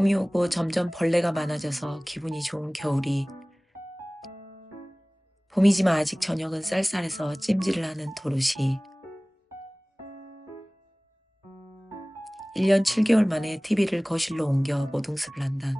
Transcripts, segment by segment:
봄이 오고 점점 벌레가 많아져서 기분이 좋은 겨울이 봄이지만 아직 저녁은 쌀쌀해서 찜질을 하는 도로시 1년 7개월 만에 TV를 거실로 옮겨 모동습을 한다.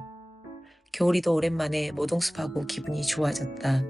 겨울이도 오랜만에 모동습하고 기분이 좋아졌다.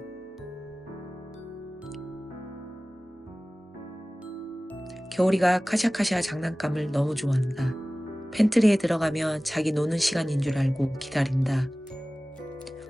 겨울이가 카샤카샤 장난감을 너무 좋아한다. 팬트리에 들어가면 자기 노는 시간인 줄 알고 기다린다.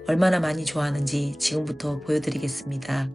얼마나 많이 좋아하는지 지금부터 보여드리겠습니다.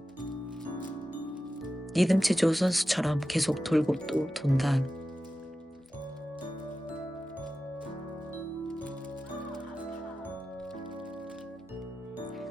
리듬체조 선수처럼 계속 돌고 또 돈다.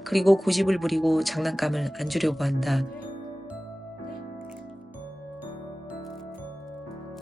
그리고 고집을 부리고 장난감을 안 주려고 한다.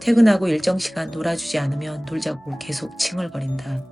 퇴근하고 일정 시간 놀아주지 않으면 놀자고 계속 칭얼거린다.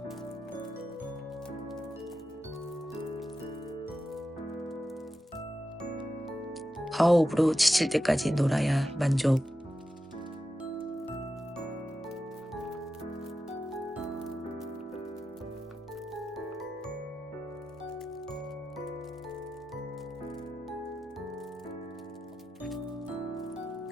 파워업으로 지칠 때까지 놀아야 만족.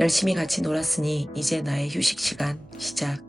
열심히 같이 놀았으니 이제 나의 휴식 시간 시작.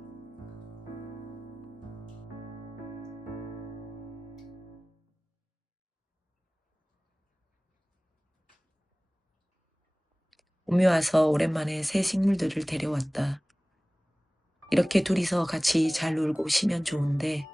봄이 와서 오랜만에 새 식물들을 데려왔다. 이렇게 둘이서 같이 잘 놀고 쉬면 좋은데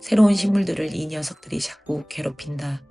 새로운 식물들을 이 녀석들이 자꾸 괴롭힌다.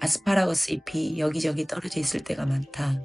아스파라거스 잎이 여기저기 떨어져 있을 때가 많다.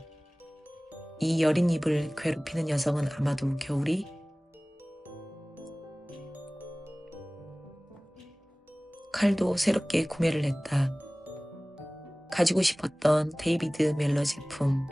이 여린 잎을 괴롭히는 녀석은 아마도 겨울이 칼도 새롭게 구매를 했다. 가지고 싶었던 데이비드 멜러 제품.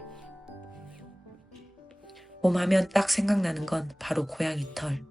봄 하면 딱 생각나는 건 바로 고양이 털.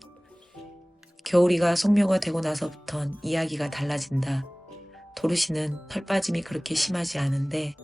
겨울이가 성묘가 되고 나서부턴 이야기가 달라진다. 도르시는 털 빠짐이 그렇게 심하지 않은데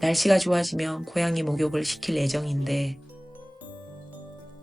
날씨가 좋아지면 고양이 목욕을 시킬 예정인데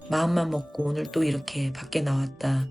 마음만 먹고 오늘 또 이렇게 밖에 나왔다.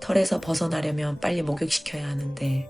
털에서 벗어나려면 빨리 목욕시켜야 하는데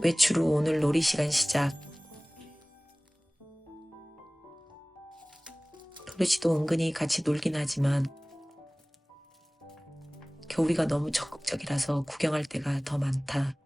외출 후 오늘 놀이 시간 시작. 도르시도 은근히 같이 놀긴 하지만 겨울이가 너무 적극적이라서 구경할 때가 더 많다.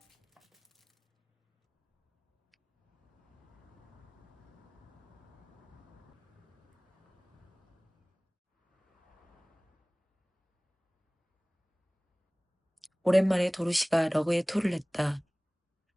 오랜만에 도르시가 러그에 토를 했다.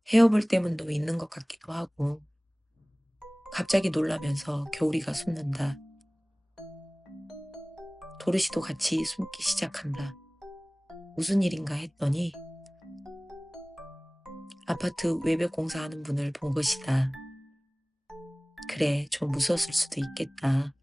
헤어볼 때문도 있는 것 같기도 하고 갑자기 놀라면서 겨울이가 숨는다. 도르시도 같이 숨기 시작한다. 무슨 일인가 했더니 아파트 외벽 공사하는 분을 본 것이다. 그래, 좀 무서웠을 수도 있겠다.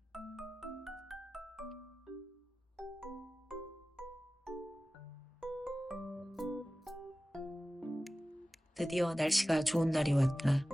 드디어 날씨가 좋은 날이 왔다.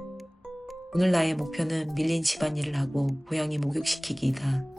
오늘 나의 목표는 밀린 집안일을 하고 고양이 목욕시키기이다.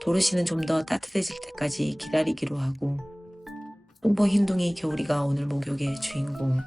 도르시는 좀 더 따뜻해질 때까지 기다리기로 하고 똥보 흰둥이 겨울이가 오늘 목욕의 주인공.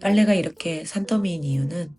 빨래가 이렇게 산더미인 이유는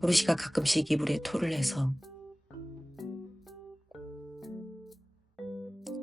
도르시가 가끔씩 이불에 토를 해서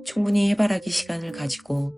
충분히 해바라기 시간을 가지고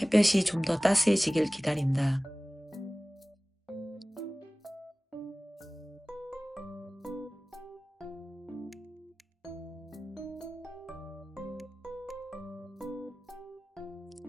햇볕이 좀 더 따스해지길 기다린다.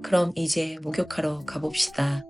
그럼 이제 목욕하러 가봅시다.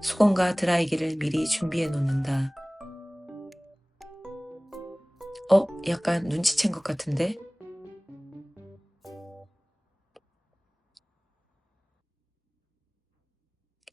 수건과 드라이기를 미리 준비해 놓는다. 어, 약간 눈치챈 것 같은데?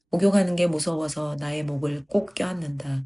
목욕하는 게 무서워서 나의 목을 꼭 껴안는다.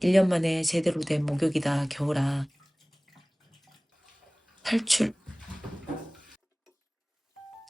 1년 만에 제대로 된 목욕이다, 겨울아. 탈출.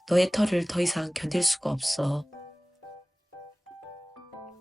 너의 털을 더 이상 견딜 수가 없어.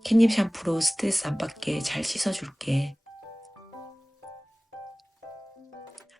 캣닙 샴푸로 스트레스 안 받게 잘 씻어줄게.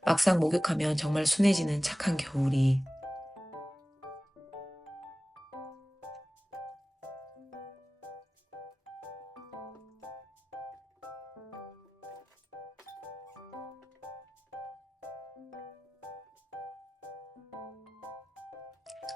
막상 목욕하면 정말 순해지는 착한 겨울이.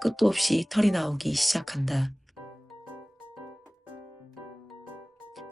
끝도 없이 털이 나오기 시작한다.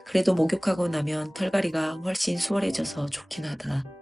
그래도 목욕하고 나면 털갈이가 훨씬 수월해져서 좋긴 하다.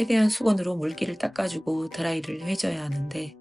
최대한 수건으로 물기를 닦아주고 드라이를 해줘야 하는데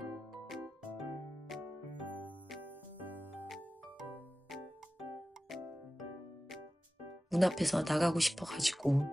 문 앞에서 나가고 싶어가지고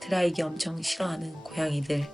드라이기 엄청 싫어하는 고양이들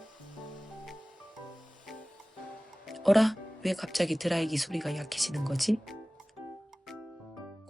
어라? 왜 갑자기 드라이기 소리가 약해지는 거지?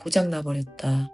고장 나버렸다.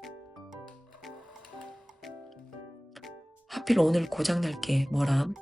하필 오늘 고장 날 게 뭐람?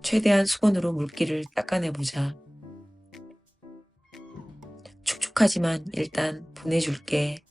최대한 수건으로 물기를 닦아내보자. 촉촉하지만 일단 보내줄게.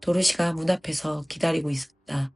도르시가 문 앞에서 기다리고 있었다.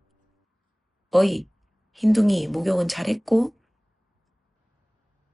어이, 흰둥이 목욕은 잘했고?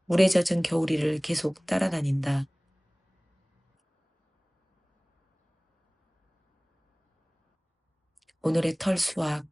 물에 젖은 겨울이를 계속 따라다닌다. 오늘의 털 수확.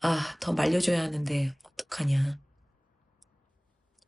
아, 더 말려줘야 하는데 어떡하냐.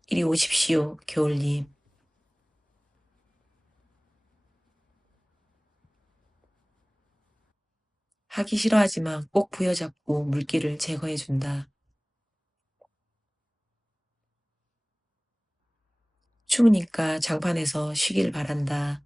이리 오십시오, 겨울님. 하기 싫어하지만 꼭 부여잡고 물기를 제거해준다. 추우니까 장판에서 쉬길 바란다.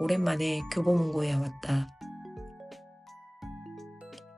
오랜만에 교보문고에 왔다.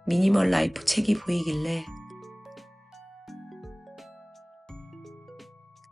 미니멀 라이프 책이 보이길래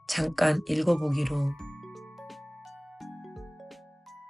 잠깐 읽어보기로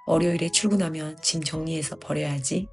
월요일에 출근하면 짐 정리해서 버려야지.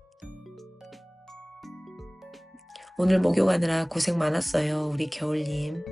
오늘 목욕하느라 고생 많았어요, 우리 겨울님.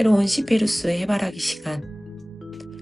새로운 시페루스의 해바라기 시간,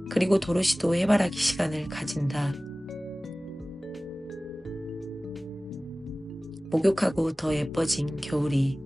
그리고 도로시도 해바라기 시간을 가진다. 목욕하고 더 예뻐진 겨울이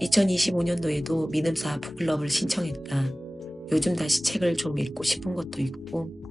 2025년도에도 믿음사 북클럽을 신청했다. 요즘 다시 책을 좀 읽고 싶은 것도 있고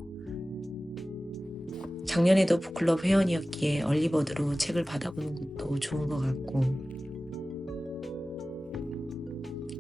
작년에도 북클럽 회원이었기에 얼리버드로 책을 받아보는 것도 좋은 것 같고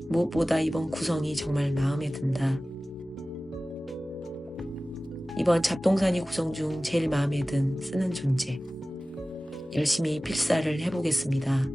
무엇보다 이번 구성이 정말 마음에 든다. 이번 잡동사니 구성 중 제일 마음에 든 쓰는 존재. 열심히 필사를 해보겠습니다.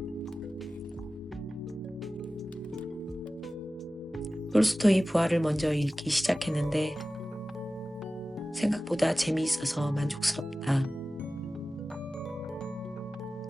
톨스토이 부활을 먼저 읽기 시작했는데 생각보다 재미있어서 만족스럽다.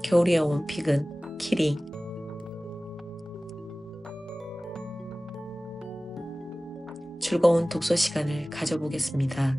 겨울의 원픽은 키링. 즐거운 독서 시간을 가져보겠습니다.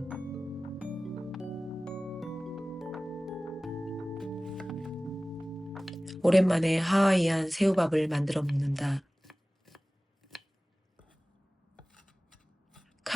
오랜만에 하와이안 새우밥을 만들어 먹는다.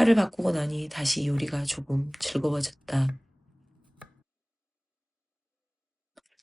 칼을 바꾸고 나니 다시 요리가 조금 즐거워졌다.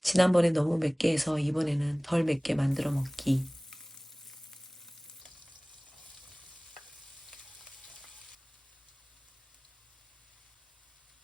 지난번에 너무 맵게 해서 이번에는 덜 맵게 만들어 먹기.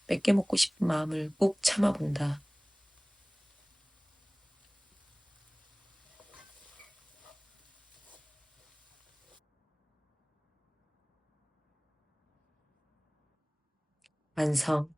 맵게 먹고 싶은 마음을 꾹 참아본다. 완성.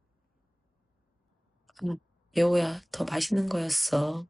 음, 여우야, 더 맛있는 거였어.